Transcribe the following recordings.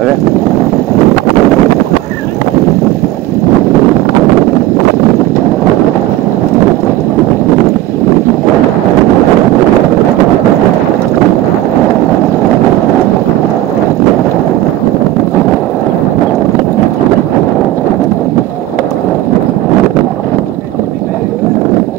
lại đây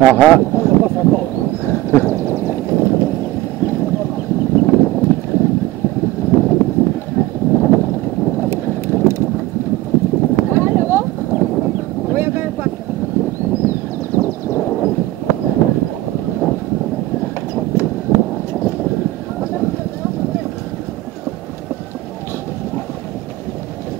Uh-huh.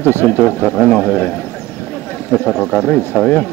Estos son todos terrenos de, de ferrocarril, ¿sabías?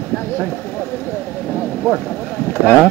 ¿Ah?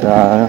Claro.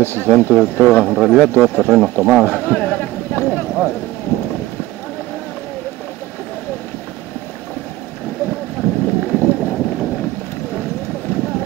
Esos son todos, todos- en realidad todos terrenos tomados.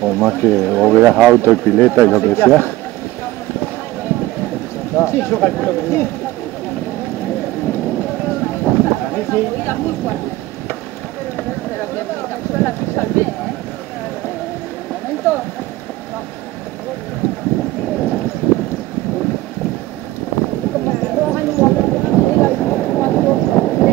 Por más que vos veas auto y pileta y lo que sea. Sí, yo calculo que sí. Oiga, muy fuerte. Pero que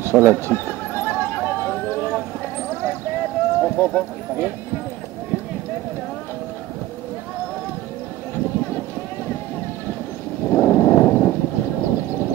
cruzó la chica.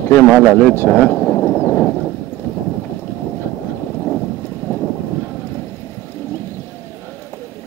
Qué mala leche, ¿eh?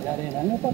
La arena no está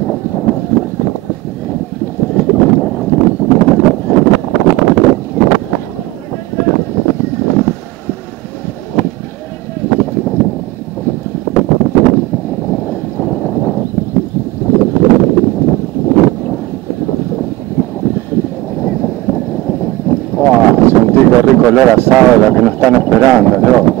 rico olor asado, la que nos están esperando, ¿no?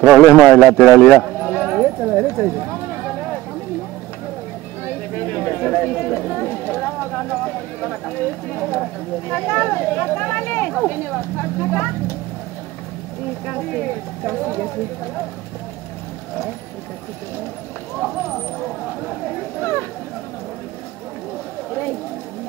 Problema de lateralidad. A la derecha, a la derecha.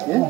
¿Bien?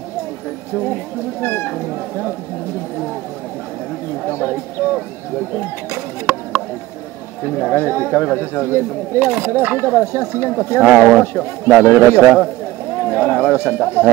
Tiene la gana de picarme para allá, se va a Entrega la ensalada de fruta para allá, sigan costeando Ah, el bueno. Dale, gracias. Me van a agarrar los santazos.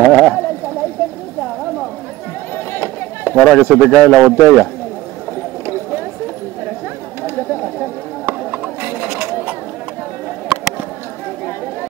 Ahora que se te cae la botella.